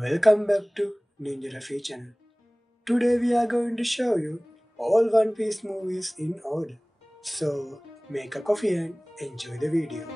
Welcome back to Ninja Ruffy channel. Today we are going to show you all One Piece movies in order. So make a coffee and enjoy the video.